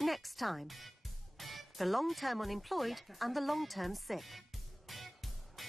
Next time, the long-term unemployed and the long-term sick.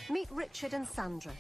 Meet Richard and Sandra.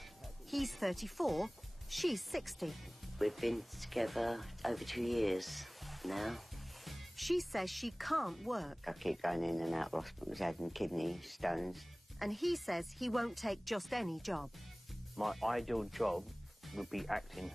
He's 34, she's 60. We've been together over two years now. She says she can't work, I keep going in and out of hospitals having kidney stones. and he says he won't take just any job. My ideal job would be acting.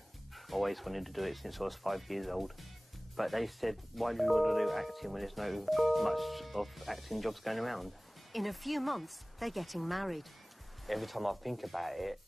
Always wanted to do it since I was five years old. But they said, why do you want to do acting when there's no much of acting jobs going around? In a few months, they're getting married. Every time I think about it,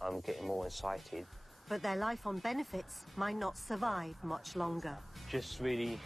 I'm getting more excited. But their life on benefits might not survive much longer. Just really,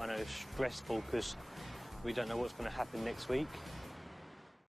I know, stressful because we don't know what's going to happen next week.